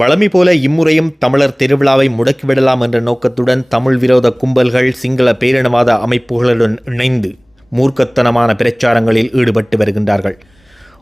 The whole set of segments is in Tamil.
வழமை போல இம்முறையும் தமிழர் திருவிழாவை முடக்கிவிடலாம் என்ற நோக்கத்துடன் தமிழ் விரோத கும்பல்கள் சிங்கள பேரினவாத அமைப்புகளுடன் இணைந்து மூர்க்கத்தனமான பிரச்சாரங்களில் ஈடுபட்டு வருகின்றார்கள்.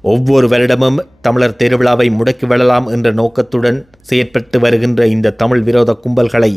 ஒவ்வொரு வருடமும் தமிழர் திருவிழாவை முடக்கிவிடலாம் என்ற நோக்கத்துடன் செயற்பட்டு வருகின்ற இந்த தமிழ் விரோத கும்பல்களை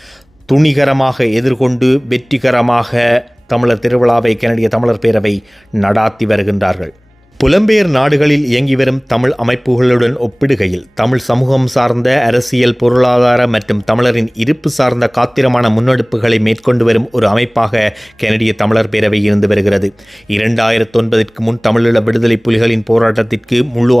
துணிகரமாக எதிர்கொண்டு வெற்றிகரமாக தமிழர் திருவிழாவை கனடிய தமிழர் பேரவை நடாத்தி வருகின்றார்கள். புலம்பெயர் நாடுகளில் இயங்கி வரும் தமிழ் அமைப்புகளுடன் ஒப்பிடுகையில் தமிழ் சமூகம் சார்ந்த அரசியல் பொருளாதார மற்றும் தமிழரின் இருப்பு சார்ந்த காத்திரமான முன்னெடுப்புகளை மேற்கொண்டு வரும் ஒரு அமைப்பாக கனடிய தமிழர் பேரவை இருந்து வருகிறது. இரண்டாயிரத்தி ஒன்பதிற்கு முன் தமிழீழ விடுதலை புலிகளின் போராட்டத்திற்கு முழு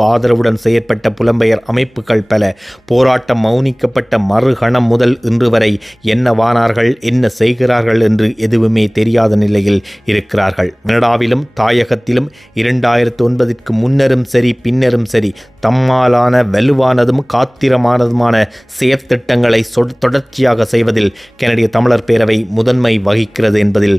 ஆதரவுடன் செயற்பட்ட புலம்பெயர் அமைப்புகள் பல. போராட்டம் மௌனிக்கப்பட்ட மறுகணம் முதல் இன்று வரை என்ன வானார்கள் என்ன செய்கிறார்கள் என்று எதுவுமே தெரியாத நிலையில் இருக்கிறார்கள். கனடாவிலும் தாயகத்திலும் இரண்டாயிரத்து ஒன்பதிற்கு முன்னரும் சரி பின்னரும் சரி தம்மாலான வலுவானதும் காத்திரமானதுமான செயற்திட்டங்களை தொடர்ச்சியாக செய்வதில் கனடிய தமிழர் பேரவை முதன்மை வகிக்கிறது என்பதில்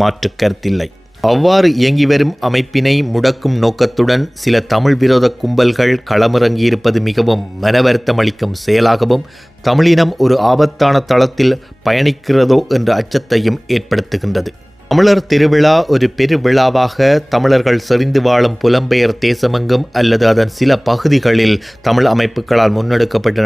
மாற்று கருத்தில்லை. அவ்வாறு இயங்கி வரும் அமைப்பினை முடக்கும் நோக்கத்துடன் சில தமிழ் விரோத கும்பல்கள் களமிறங்கியிருப்பது மிகவும் மனவருத்தமளிக்கும் செயலாகவும் தமிழினம் ஒரு ஆபத்தான தளத்தில் பயணிக்கிறதோ என்ற அச்சத்தையும் ஏற்படுத்துகின்றது. தமிழர் திருவிழா ஒரு பெருவிழாவாக தமிழர்கள் செறிந்து வாழும் புலம்பெயர் தேசமெங்கும் அல்லது அதன் சில பகுதிகளில் தமிழ் அமைப்புகளால் முன்னெடுக்கப்பட்டு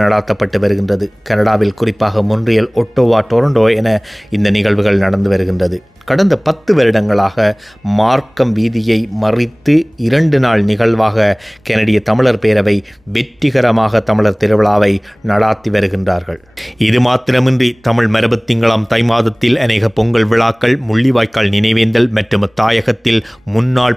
நடாத்தப்பட்டு வருகின்றது. கனடாவில் குறிப்பாக மொன்றியல் ஒட்டோவா டொரண்டோ என இந்த நிகழ்வுகள் நடந்து வருகின்றது. கடந்த பத்து வருடங்களாக மார்க்கம் வீதியை மறித்து இரண்டு நாள் நிகழ்வாக கெனடிய தமிழர் பேரவை வெற்றிகரமாக தமிழர் திருவிழாவை நடாத்தி வருகின்றார்கள். இது மாத்திரமின்றி தமிழ் மரபு திங்களாம் தை மாதத்தில் அநேக பொங்கல் விழாக்கள் முள்ளிவாய்க்கால் நினைவேந்தல் மற்றும் தாயகத்தில் முன்னாள்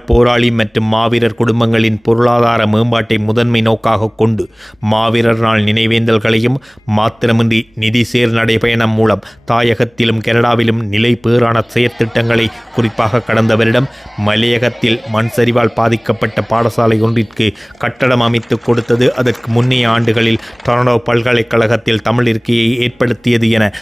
போராளி மற்றும் மாவீரர் குடும்பங்களின் பொருளாதார மேம்பாட்டை முதன்மை நோக்காக கொண்டு மாவீரர் நாள் நினைவேந்தல்களையும் மாத்திரமின்றி நிதி சேர் நடைபயணம் மூலம் தாயகத்திலும் கனடாவிலும் நிலை பேறான செயற்திட்டங்களை குறிப்பாக கடந்த வருடம் மலையகத்தில் மண் சரிவால் பாதிக்கப்பட்ட பாடசாலை ஒன்றிற்கு கட்டடம் அமைத்து கொடுத்தது. அதற்கு முன்னைய ஆண்டுகளில் டொரண்டோ பல்கலைக்கழகத்தில் தமிழ் இருக்கையை ஏற்படுத்தியது என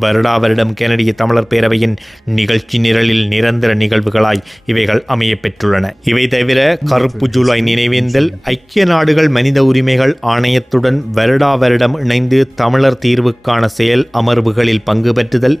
வருடா வருடம் கெனடிய தமிழர் பேரவையின் நிகழ்ச்சி நிரலில் நிரந்தர நிகழ்வுகளாய் இவைகள் அமைய பெற்றுள்ளன இவை தவிர கருப்பு ஜூலை நினைவேந்தல் ஐக்கிய நாடுகள் மனித உரிமைகள் ஆணையத்துடன் வருடா வருடம் இணைந்து தமிழர் தீர்வுக்கான செயல் அமர்வுகளில் பங்கு பெற்றுதல்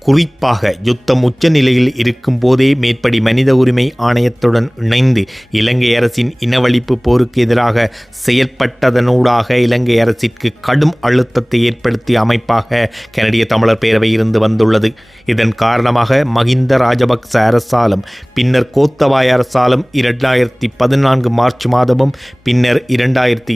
குறிப்பாக யுத்தம் உச்சநிலையில் இருக்கும்போதே மேற்படி மனித உரிமை ஆணையத்துடன் இணைந்து இலங்கை அரசின் இனவழிப்பு போருக்கு எதிராக செயற்பட்டதனூடாக இலங்கை அரசிற்கு கடும் அழுத்தத்தை ஏற்படுத்திய அமைப்பாக கனடிய தமிழர் பேரவை இருந்து வந்துள்ளது. இதன் காரணமாக மகிந்த ராஜபக்ச அரசாலும் பின்னர் கோத்தபாய அரசாலும் இரண்டாயிரத்தி பதினான்கு மார்ச் மாதமும் பின்னர் இரண்டாயிரத்தி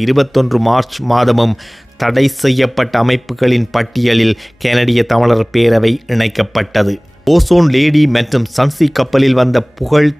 இருபத்தொன்று மார்ச் மாதமும் தடை செய்யப்பட்ட அமைப்புகளின் பட்டியலில் கனடிய தமிழர் பேரவை இணைக்கப்பட்டது. ஓசோன் லேடி மற்றும் சன்சி கப்பலில் வந்த புகழ்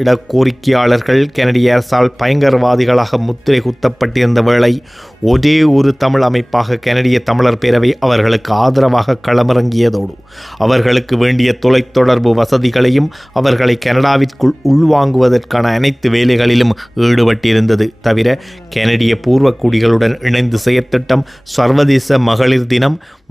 இட கோரிக்கையாளர்கள் கனடிய அரசால் பயங்கரவாதிகளாக முத்திரை குத்தப்பட்டிருந்த வேளை ஒரே ஒரு தமிழ் அமைப்பாக கெனடிய தமிழர் பேரவை அவர்களுக்கு ஆதரவாக களமிறங்கியதோடு அவர்களுக்கு வேண்டிய தொலைத்தொடர்பு வசதிகளையும் அவர்களை கனடாவிற்குள் உள்வாங்குவதற்கான அனைத்து வேலைகளிலும் ஈடுபட்டிருந்தது. தவிர கெனடிய பூர்வக்குடிகளுடன் இணைந்து செயற்திட்டம் சர்வதேச மகளிர் தினம்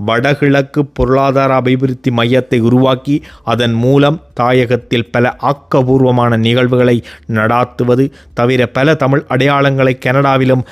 வடகிழக்கு பொருளாதார அபிவிருத்தி மையத்தை உருவாக்கி அதன் மூலம் தாயகத்தில் பல ஆக்கபூர்வமான நிகழ்வுகளை நடாத்துவது தவிர பல தமிழ் அடையாளங்களை கனடாவிலும்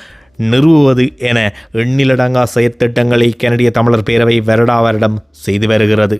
நிறுவுவது என எண்ணிலடங்கா செயற்திட்டங்களை கனடிய தமிழர் பேரவை வருடா வருடம் செய்து வருகிறது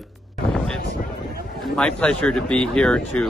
my pleasure to be here to,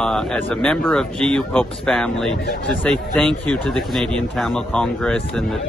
uh, as a member of GU Pope's family, to say thank you to the Canadian Tamil Congress and the,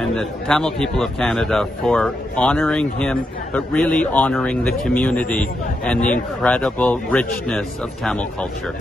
and the Tamil people of Canada for honoring him, but really honoring the community and the incredible richness of Tamil culture.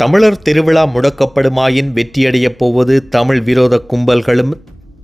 தமிழர் திருவிழா முடக்கப்படுமாயின் வெற்றியடையப் போவது தமிழ் விரோத கும்பல்களும்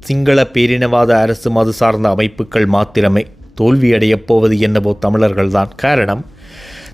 சிங்கள பேரினவாத அரசு மது சார்ந்த அமைப்புகள் மாத்திரமே. தோல்வியடையப் போவது என்னவோ தமிழர்கள்தான். காரணம்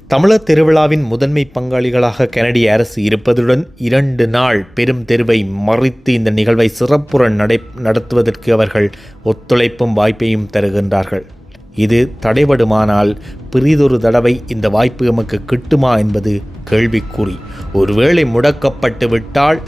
தமிழர் திருவிழாவின் முதன்மை பங்காளிகளாக கனடிய அரசு இருப்பதுடன் இரண்டு நாள் பெரும் தெருவை மறித்து இந்த நிகழ்வை சிறப்புற நடை நடத்துவதற்கு அவர்கள் ஒத்துழைப்பும் வாய்ப்பையும் தருகின்றார்கள். இது தடைபடுமானால் பிறிதொரு தடவை இந்த வாய்ப்பு எமக்கு கிட்டுமா என்பது கேள்விக்குறி. ஒருவேளை முடக்கப்பட்டு விட்டால்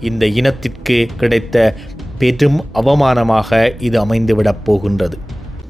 இந்த இனத்திற்கு கிடைத்த பெரும் அவமானமாக இது அமைந்துவிடப் போகின்றது.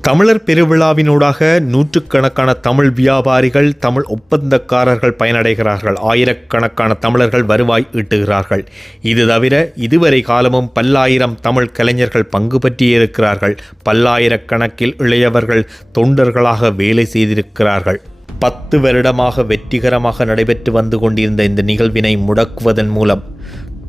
தமிழர் பெருவிழாவினூடாக நூற்றுக்கணக்கான தமிழ் வியாபாரிகள் தமிழ் ஒப்பந்தக்காரர்கள் பயனடைகிறார்கள். ஆயிரக்கணக்கான தமிழர்கள் வருவாய் ஈட்டுகிறார்கள். இது தவிர இதுவரை காலமும் பல்லாயிரம் தமிழ் கலைஞர்கள் பங்கு பற்றியிருக்கிறார்கள். பல்லாயிரக்கணக்கில் இளையவர்கள் தொண்டர்களாக வேலை செய்திருக்கிறார்கள். பத்து வருடமாக வெற்றிகரமாக நடைபெற்று வந்து கொண்டிருந்த இந்த நிகழ்வினை முடக்குவதன் மூலம்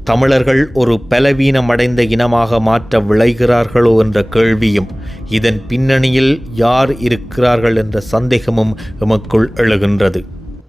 தமிழர்கள் ஒரு பலவீனமடைந்த இனமாக மாற்ற விளைகிறார்களோ என்ற கேள்வியும் இதன் பின்னணியில் யார் இருக்கிறார்கள் என்ற சந்தேகமும் எமக்குள் எழுகின்றது.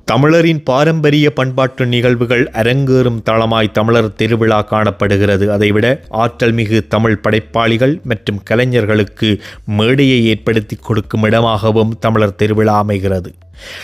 தமிழரின் பாரம்பரிய பண்பாட்டு நிகழ்வுகள் அரங்கேறும் தளமாய் தமிழர் திருவிழா காணப்படுகிறது. அதைவிட ஆற்றல் மிகு தமிழ் படைப்பாளிகள் மற்றும் கலைஞர்களுக்கு மேடையை ஏற்படுத்தி கொடுக்கும் இடமாகவும் தமிழர் திருவிழா அமைகிறது.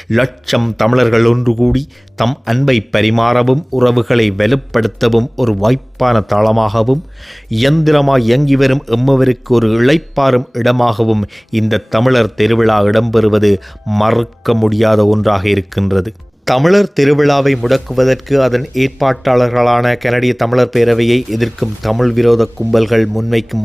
லட்சம் தமிழர்கள் ஒன்று கூடி தம் அன்பை பரிமாறவும் உறவுகளை வலுப்படுத்தவும் ஒரு வாய்ப்பான தளமாகவும் இயந்திரமாய் இயங்கி வரும் எம்மவருக்கு ஒரு இளைப்பாறும் இடமாகவும் இந்த தமிழர் திருவிழா இடம்பெறுவது மறுக்க முடியாத ஒன்றாக இருக்கின்றது. தமிழர் திருவிழாவை முடக்குவதற்கு அதன் ஏற்பாட்டாளர்களான கனடிய தமிழர் பேரவையை எதிர்க்கும் தமிழ் விரோத கும்பல்கள் முன்வைக்கும்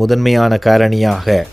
முதன்மையான காரணியாக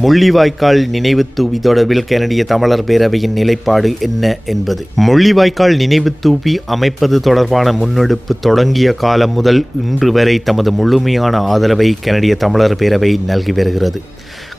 முள்ளிவாய்க்கால் நினைவு தூவி தொடர்பில் கனடிய தமிழர் பேரவையின் நிலைப்பாடு என்ன என்பது? முள்ளிவாய்க்கால் நினைவு தூவி அமைப்பது தொடர்பான முன்னெடுப்பு தொடங்கிய காலம் முதல் இன்று வரை தமது முழுமையான ஆதரவை கனடிய தமிழர் பேரவை நல்கி வருகிறது.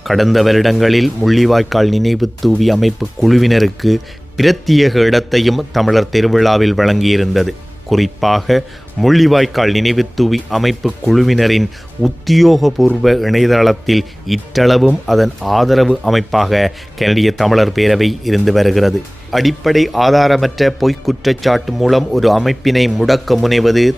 கடந்த வருடங்களில் முள்ளிவாய்க்கால் நினைவு தூவி அமைப்பு குழுவினருக்கு பிரத்யேக இடத்தையும் தமிழர் திருவிழாவில் வழங்கியிருந்தது. குறிப்பாக முள்ளிவாய்க்கால் நினைவு தூவி அமைப்பு குழுவினரின் உத்தியோகபூர்வ இணையதளத்தில் இற்றளவும் அதன் ஆதரவு அமைப்பாக கனடிய தமிழர் பேரவை இருந்து வருகிறது. அடிப்படை ஆதாரமற்ற பொய்க் குற்றச்சாட்டு மூலம் ஒரு அமைப்பினை முடக்க முனைவது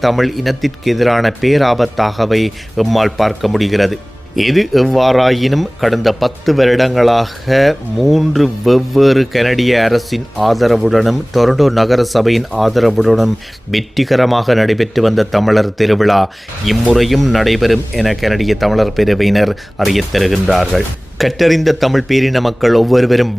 தமிழ் இனத்திற்கு எதிரான பேராபத்தாகவே எம்மால் பார்க்க முடிகிறது. எது எவ்வாறாயினும் கடந்த பத்து வருடங்களாக மூன்று வெவ்வேறு கனடிய அரசின் ஆதரவுடனும் டொரண்டோ நகர சபையின் ஆதரவுடனும் வெற்றிகரமாக நடைபெற்று வந்த தமிழர் திருவிழா இம்முறையும் நடைபெறும் என கனடிய தமிழர் பேரவையினர் அறியத் தருகின்றார்கள் கற்றறிந்த தமிழ் பேரின மக்கள் ஒவ்வொருவரும்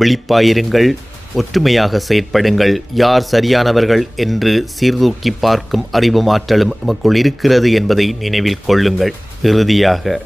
விழிப்பாயிருங்கள் ஒற்றுமையாக செயற்படுங்கள். யார் சரியானவர்கள் என்று சீர்தூக்கி பார்க்கும் அறிவு மாற்றலும் நமக்குள் இருக்கிறது என்பதை நினைவில் கொள்ளுங்கள். இறுதியாக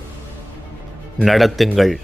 நடத்துங்கள்.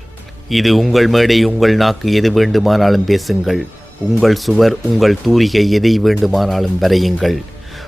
இது உங்கள் மேடை உங்கள் நாக்கு எது வேண்டுமானாலும் பேசுங்கள். உங்கள் சுவர் உங்கள் தூரிகை எதை வேண்டுமானாலும் வரையுங்கள்.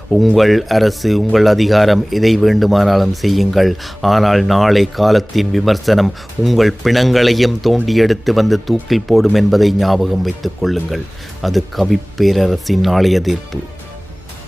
உங்கள் அரசு உங்கள் அதிகாரம் எதை வேண்டுமானாலும் செய்யுங்கள். ஆனால் நாளை காலத்தின் விமர்சனம் உங்கள் பிணங்களையும் தோண்டி எடுத்து வந்து தூக்கில் போடும் என்பதை ஞாபகம் வைத்துக் கொள்ளுங்கள். அது கவிப்பேரரசின் நாளைய தீர்ப்பு.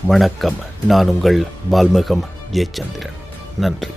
வணக்கம். நான் உங்கள் பால்முகம் ஜெயச்சந்திரன். நன்றி.